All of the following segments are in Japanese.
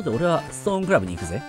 ことで俺はストーンクラブに行くぜ。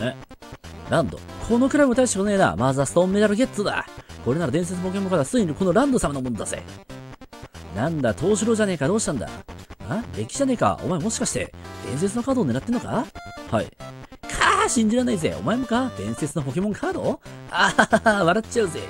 え？ランド。このクラブ大したことねえな。まずはストーンメダルゲットだ。これなら伝説ポケモンからすでにこのランド様のものだぜ。なんだ、東四郎じゃねえか、どうしたんだ？あ？歴史じゃねえか、お前もしかして、伝説のカードを狙ってんのか？はい。かあ、信じられないぜ。お前もか？伝説のポケモンカード？あははは、笑っちゃうぜ。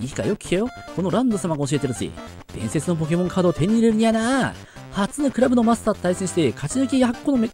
いいか？よ、聞けよ。このランド様が教えてるぜ。伝説のポケモンカードを手に入れるにはな。初のクラブのマスターと対戦して、勝ち抜き8個のめ、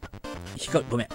ひか、ごめん。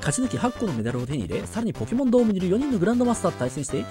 勝ち抜き8個のメダルを手に入れ、さらにポケモンドームにいる4人のグランドマスターと対戦して、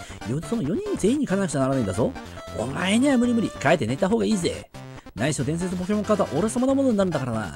その4人全員に勝たなくちゃならないんだぞ。お前には無理無理。帰って寝た方がいいぜ。内緒伝説のポケモンカードは俺様のものになるんだからな。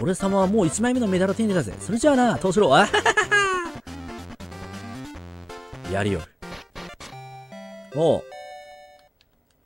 俺様はもう1枚目のメダルを手に入れたぜ。それじゃあな、東四郎。あはははやりよ。おう。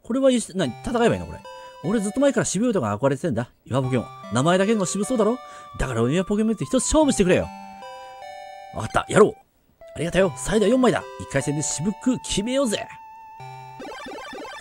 これは、なに、戦えばいいのこれ？俺ずっと前から渋いとが憧れててんだ。岩ポケモン。名前だけでも渋そうだろ？だから俺はポケモンって一つ勝負してくれよ。わかった。やろう。ありがとうよ。最大4枚だ。1回戦で渋く決めようぜ。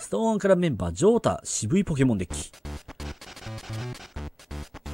ストーンからメンバー、ジョータ、渋いポケモンデッキ。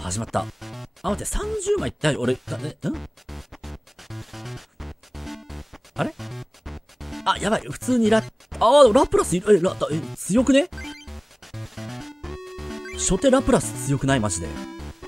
始まった。あ、待って、30枚って、俺、だ、ね、ん？あれ？あ、やばい。普通にラ、あー、ラプラスいる、え、ラ、え、強くね？初手ラプラス強くない？マジで。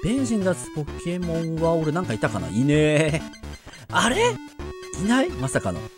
ベンジン出すポケモンは俺なんかいたかな？いねえ。あれ？いない？まさかの。ちょっ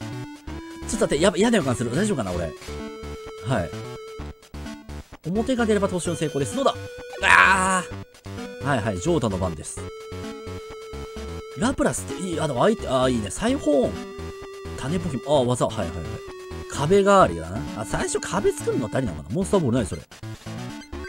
と待って、やば、嫌な予感する。大丈夫かな俺？はい。表が出れば投資の成功です。どうだ？ああはいはい、ジョータの番です。ラプラスっていい、あ、でも相手、ああ、いいね。サイホーン。種ポケモン、ああ、技、はいはいはい。壁代わりだな。あ、最初壁作るの誰なのかなモンスターボールない？それ。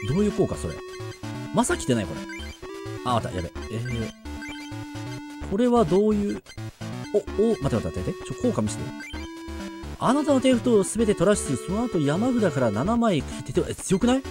どういう効果それ？まさ来てないこれ。あ、あった、やべ。えー、これはどういう、お、お、待って待って待って。ちょ、効果見せて。あなたの手札をすべて取らしつつ、その後山札から7枚引いてて、え、強くない、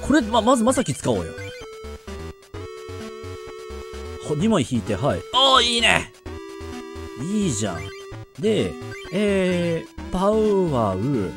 これ、ま、まずまさき使おうよ。2枚引いて、はい。ああ、いいねいいじゃん。で、えー、パウワウ、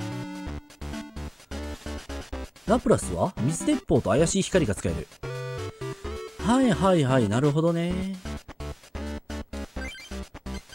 ラプラスは水鉄砲と怪しい光が使える。はいはいはい、なるほどね。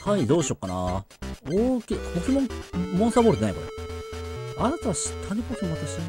はい、どうしよっかな。大きい、ポケモン、モンスターボールって何これ？あなたは種ポケモンとして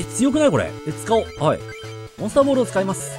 え、強くないこれ？え、使おう。はい。モンスターボールを使います。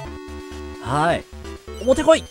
はい。表来いよ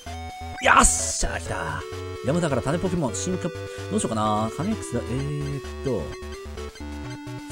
っしゃ来た山だから種ポケモン進化、どうしようかなカネックスだ、えーっと、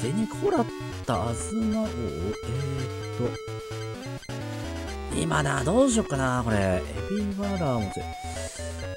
ゼニコラッタ、アズマ王、えーっと、今な、どうしようかなこれ。エビワラーもぜ、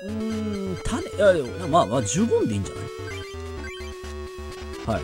うーん、種、いや、まあまあ、ジュゴンでいいんじゃない？はい。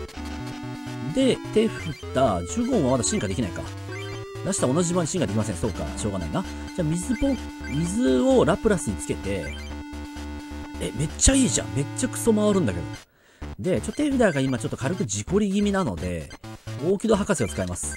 で、手札、ジュゴンはまだ進化できないか。出した同じ場に進化できません。そうか、しょうがないな。じゃあ、水ポ、水をラプラスにつけて、え、めっちゃいいじゃん。めっちゃクソ回るんだけど。で、ちょ、手札が今ちょっと軽く事故り気味なので、大木戸博士を使います。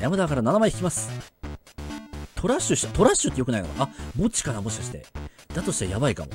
山田から7枚引きます。トラッシュした、トラッシュってよくないのかな？あ、墓地かなもしかして。だとしたらやばいかも。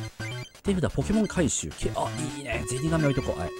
手札、ポケモン回収。けあ、いいね。ゼニガメ置いとこう。はい。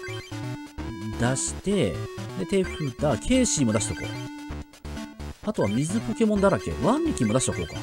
出して、で、手札、ケーシーも出しとこう。あとは水ポケモンだらけ。ワンミキも出しとこうか。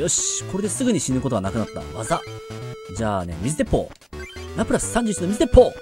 よし。これですぐに死ぬことはなくなった。技。じゃあね、水鉄砲。ラプラス31の水鉄砲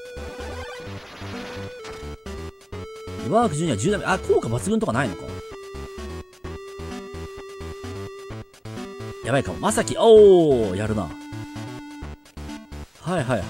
ワーク12は10ダメ。あ、効果抜群とかないのかやばいかも。まさき、おー、やるな。はいはいはい。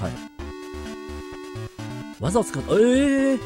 技を使う、ええー、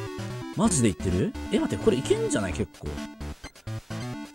マジで言ってる？え、待って、これいけんじゃない？結構。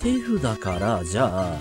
手札から、じゃあ、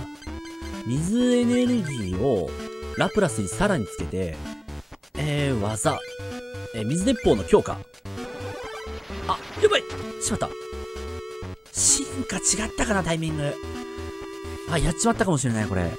水エネルギーをラプラスにさらにつけて、えー、技。えー、水鉄砲の強化。あ、やばいしまった。進化違ったかな、タイミング。あ、やっちまったかもしれない、これ。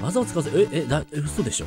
技を使わせ、え、え、だ、え、嘘でしょ。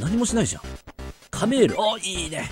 何もしないじゃん。カメール、おいいね。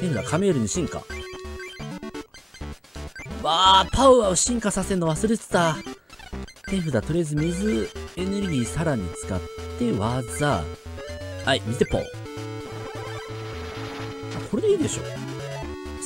手札カメールに進化。わあ、パワーを進化させるの忘れてた。手札、とりあえず水エネルギーさらに使って技。はい、水鉄砲。これでいいでしょ。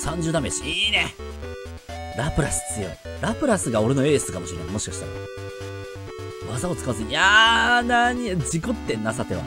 30ダメージ。いいね。ラプラス強い。ラプラスが俺のエースかもしれない。もしかしたら。技を使わずに。いやー、なに、事故ってんな、さては。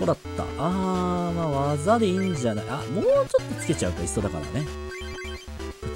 こうだった。あー、まあ、技でいいんじゃない。あ、もうちょっとつけちゃうか、いっそだからね。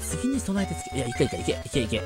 次に備えてつけ、いや、いけいけいけ、いけいけ。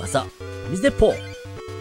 技。水鉄砲。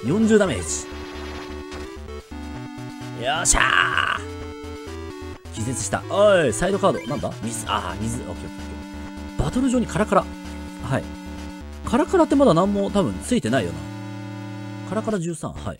40ダメージ。よっしゃー気絶した。おい、サイドカード。なんだ？水、あー、水。オッケーオッケー。バトル上にカラカラ。はい。カラカラってまだ何も多分ついてないよな。カラカラ13。はい。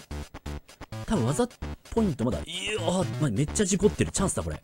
多分技ポイントまだ、いやー、めっちゃ事故ってる。チャンスだ、これ。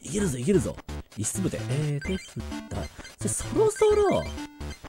いけるぞ、いけるぞ。一粒で。えー、手振った。そそろそろ、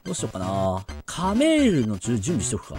どうしようかな。カメールの準備しとくか。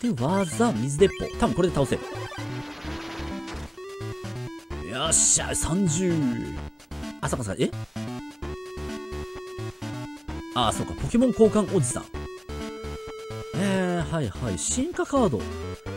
で、技、水鉄砲。多分これで倒せる。よっしゃ、30。あ、そっかそっか、え？あ、そうか、ポケモン交換おじさん。えー、はいはい。進化カード。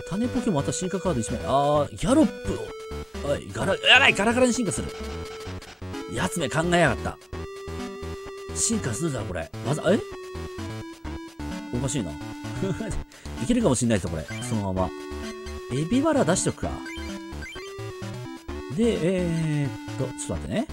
種ポケモンまた進化カード1枚。あー、ギャロップを。はい、ガラ、やばいガラガラに進化する。やつめ考えやがった。進化するだろ、これ。技、え？おかしいな。いけるかもしんないぞ、これ。そのまま。エビバラ出しとくか。で、えー、っと、ちょっと待ってね。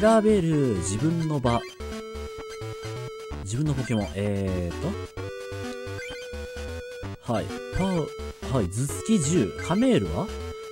調べる自分の場。自分のポケモン。えーと。はい。パー、はい。頭突き10。カメールは？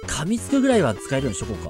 噛みつくぐらいは使えるようにしとこう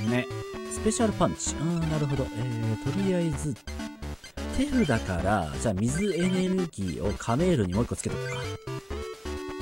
か。ね。スペシャルパンチ。あー、なるほど。えー、とりあえず、手札から、じゃあ水エネルギーをカメールにもう一個つけとくか。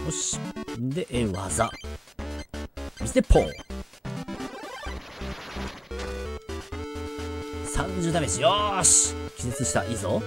よし。んで、え、技。水鉄砲。30ダメージ。よーし気絶した。いいぞ。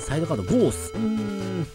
サイドカード、ゴース。うーん。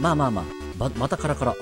まあまあまあ。ま、またカラカラ。はい。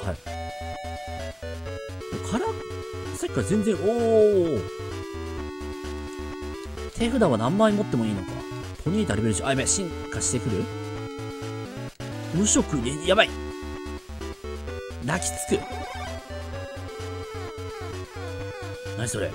カラ、さっきから全然、おー。手札は何枚持ってもいいのか。ポニータレベル1。あ、やべ、進化してくる無色に、やばい泣きつく。何それ？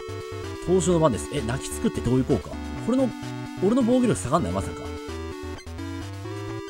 投手の番です。え、泣きつくってどういう効果？これの、俺の防御力下がんない？まさか。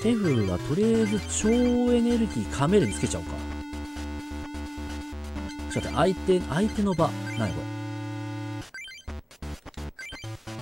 手札はとりあえず超エネルギーカメルにつけちゃおうか。ちょっと待って、相手、相手の場。なにこ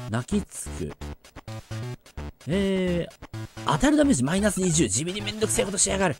れ？泣きつく。えー、当たるダメージマイナス20。地味にめんどくせえことしやがる。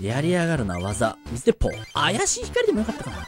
やりやがるな、技。水鉄砲。怪しい光でもよかったかな。こ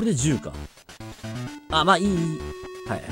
れで10か。あ、まあいい、いい。はいはい。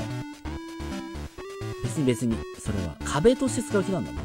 別に別に、それは壁として使う気なんだな。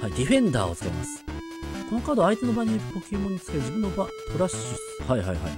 はい、ディフェンダーを使います。このカード相手の場にいるポケモンに使い自分の場、トラッシュ。はいはいはいはい。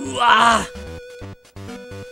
うわ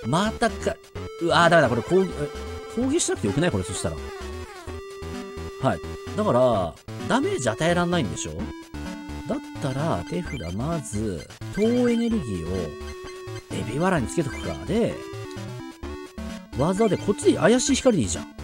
ぁまたか、うわぁダメだ、これ攻撃、攻撃しなくてよくない？これそしたら。はい。だから、ダメージ与えらんないんでしょ？だったら、手札まず、等エネルギーを、エビワラにつけとくか。で、技でこっちで怪しい光でいいじゃん。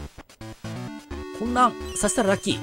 こんなんさせたらラッキー。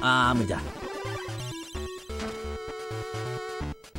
あー、無理だ。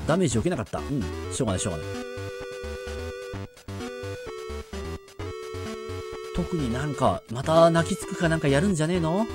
ダメージ受けなかった。うん。しょうがない、しょうがない。特になんか、また泣きつくかなんかやるんじゃねえの？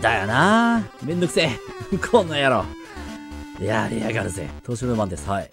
だよなめんどくせえ。こんな野郎。やりやがるぜ。東証の番です。はい。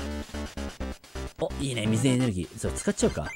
お、いいね。水エネルギー。それ使っちゃうか。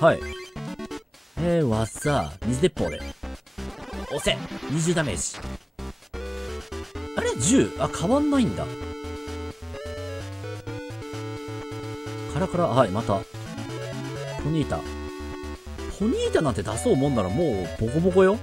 はい。えー、技、水鉄砲で。押せ !20 ダメージ。あれ ?10? あ、変わんないんだ。カラカラ、はい、また。ポニータ。ポニータなんて出そうもんならもうボコボコよ。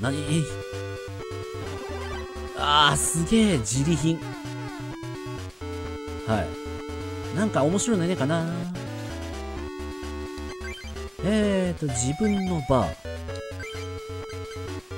なにあー、すげえ、自利品。はい。なんか面白いのねえかな？えーと、自分のバー。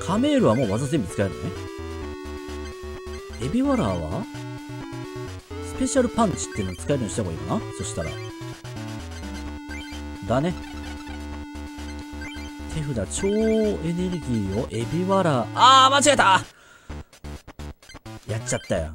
カメールはもう技全部使えるのね。エビワラーは？スペシャルパンチっていうのを使えるようにした方がいいかな？そしたら。だね。手札、超エネルギーをエビワラー。あー、間違えたやっちゃったよ。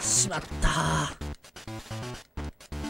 しまった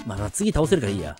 まだ次倒せるからいいや。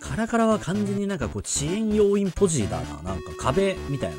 カラカラは完全になんかこう遅延要因ポジだな。なんか壁みたいな。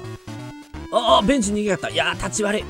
ああ、ベンチ逃げやった。いやー、立ち悪い。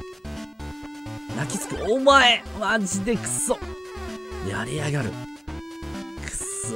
泣きつく。お前マジでクソやりやがる。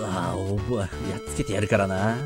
くそー、おぼやっつけてやるからな。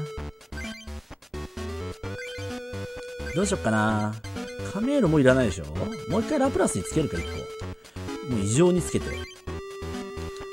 どうしよっかな。カメールもいらないでしょもう一回ラプラスにつけるか、一個。もう異常につけて。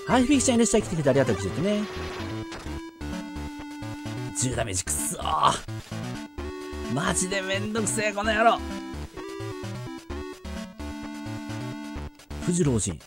はい、フィクションいらっしゃい。来てくれてありがとう、来てね。10ダメージくっそーマジでめんどくせえ、この野郎富士老人。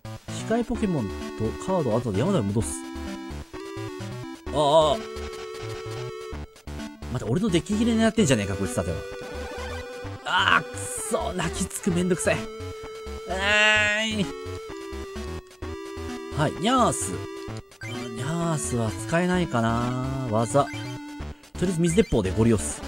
控えポケモンとカードを後で山田に戻す。ああ。また俺のデッキ切れ狙ってんじゃねえか、こいつさては。ああ、くそ泣きつくめんどくさい。えー。はい、ニャース。ニャースは使えないかな技。とりあえず水鉄砲でゴリ押す。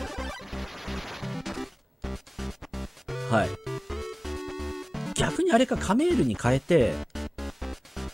はい。逆にあれか、カメールに変えて、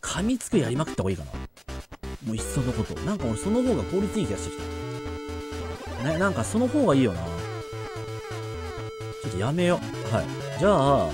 噛みつくやりまくった方がいいかな。もういっそのこと。なんか俺その方が効率いい気がしてきた。ね、なんかその方がいいよな。ちょっとやめよう。はい。じゃあ、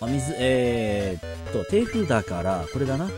あ、水、えー、っと、手札から、これだな。ポ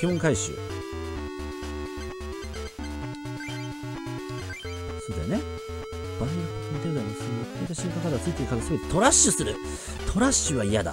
ケモン回収。そうだよね。バニラポケモン手札のその、手た瞬間からついてるから全てトラッシュするトラッシュは嫌だ。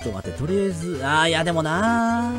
っと待って、とりあえず、あー、いやでもなー。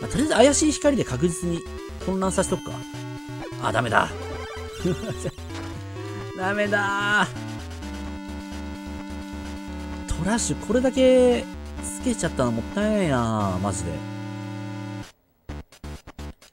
まあ、とりあえず怪しい光で確実に混乱させとくか。あ、ダメだ。ダメだトラッシュ、これだけつけちゃったのもったいないなマジで。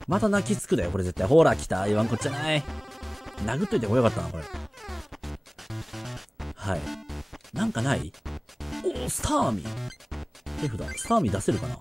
また泣きつくだよ、これ絶対。ほら、来た。言わんこっちゃない。殴っといてもよかったな、これ。はい。なんかない？おスターミー。手札。スターミー出せるかな？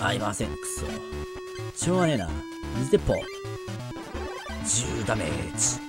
あ、いません。くそ。しょうがねえな。水鉄砲。10ダメージ。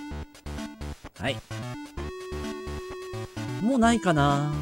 はい。もうないかな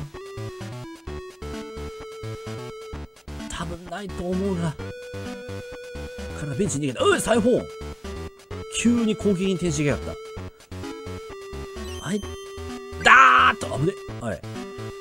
多分ないと思うが。からベンチに逃げた。うい裁縫急に攻撃に転じがやった。はい。だーっと危ね。はい。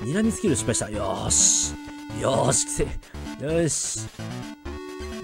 睨みスキル失敗した。よーし。よーし、せ。よし。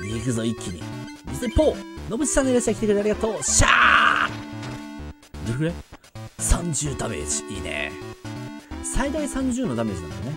行くぞ、一気に。水鉄砲野口さんのいらっしゃい来てくれてありがとう。シャーどれくらい？30ダメージ。いいね。最大30のダメージなんだね。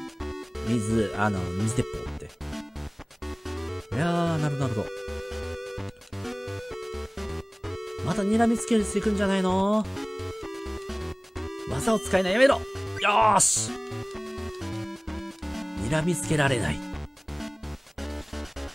水、あの、水鉄砲って。いやー、なるほど、なるほど。また睨みつけるしていくんじゃないの？技を使えないやめろよーし睨みつけられない。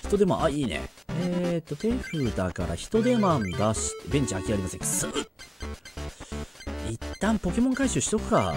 人手間、あ、いいね。えーと、手札から人手間出し、ベンチ空きありません。くす旦ポケモン回収しとくか。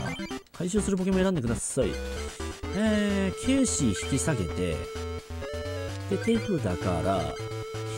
回収するポケモン選んでください。えー、ケーシー引き下げて、で、手札から、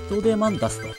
人手マン出すと。で、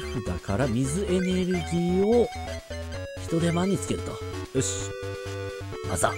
手札から水エネルギーを人手マンにつけると。よし。技。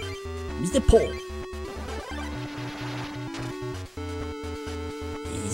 水鉄砲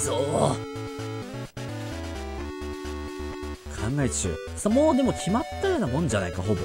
ぞ考え中。さ、もうでも決まったようなもんじゃないか、ほぼ。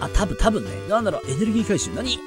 あ、多分、多分ね。なんだろう、エネルギー回収。何？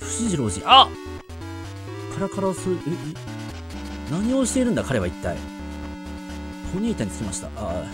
不死郎寺。あカラカラする、え、え、何をしているんだ、彼は一体。ポニータにつきました。ああ。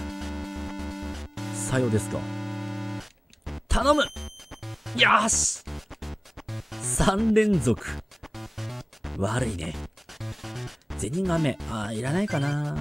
さようですか。頼むよし !3 連続。悪いね。銭亀。ああ、いらないかな。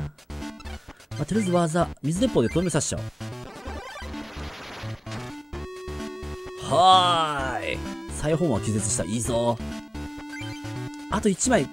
まあ、とりあえず技。水鉄砲でとどめさせちゃおう。はーい。裁縫は気絶した。いいぞ。あと1枚。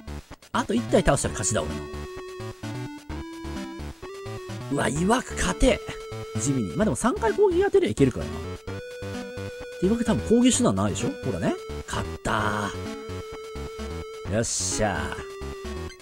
あと1体倒したら勝ちだ、俺の。うわ、いわく勝て。地味に。まあ、でも3回攻撃当てりゃいけるからな。っていうわけ多分攻撃手段ないでしょ？ほらね。勝ったー。よっしゃ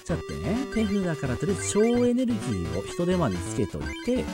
さてね、手札からとりあえず超エネルギーを人手間につけといて、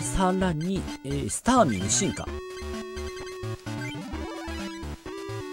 さらに、えー、スターミンに進化。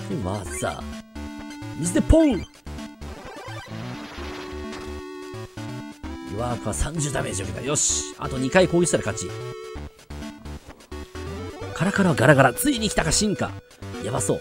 で、技。水でポンワークは30ダメージ受けた。よしあと2回攻撃したら勝ち。カラカラガラガラ。ついに来たか、進化。やばそう。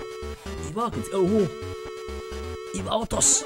リワーク、おお岩落とし。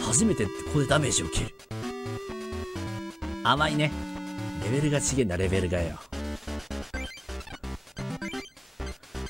初めてここでダメージを受ける。甘いね。レベルが違えんだ、レベルがよ。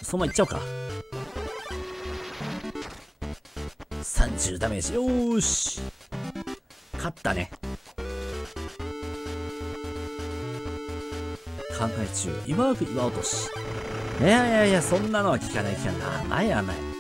そのままいっちゃおうか。30ダメージ。よーし。勝ったね。考え中。岩く岩落とし。いやいやいや、そんなのは聞かない聞かない。甘い甘い。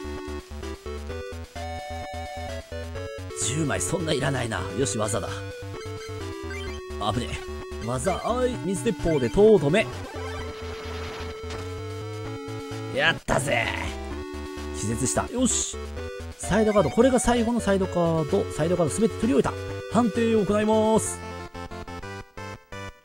10枚そんないらないな。よし、技だ。危ね。技、はい、水鉄砲で塔止め。やったぜ気絶した。よしサイドカード、これが最後のサイドカード、サイドカードすべて取り終えた。判定を行います。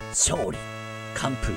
勝利。完封。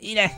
いいね。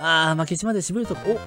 あー、負けちまで渋いとこ、おポ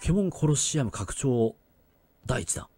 ケモンコロシアム拡張第1弾。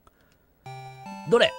どれ？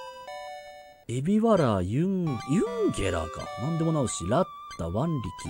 エビワラ、ユン、ユンゲラか。なんでもなうし、ラッタ、ワンリキ、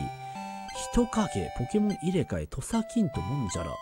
人影、ポケモン入れ替え、トサキンとモンジャラ。う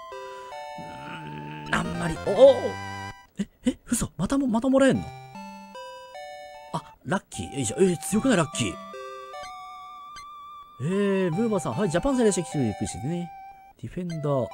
ーん、あんまり、おおえ、え、嘘またも、またもらえんの？あ、ラッキー。よいしょ。えー、強くないラッキー。えー、ブーバーさん。はい、ジャパンサレーション来てくれてね。ディフェンダー。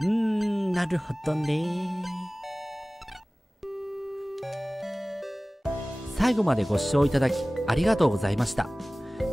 うーん、なるほどね最後までご視聴いただきありがとうございました。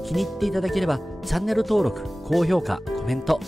気に入っていただければチャンネル登録、高評価、コメント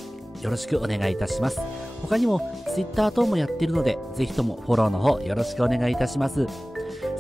よろしくお願いいたします。他にも Twitter 等もやっているのでぜひともフォローの方よろしくお願いいたします。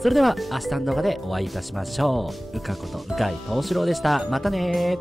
それでは明日の動画でお会いいたしましょう。うかことうかいとうしろうでした。またね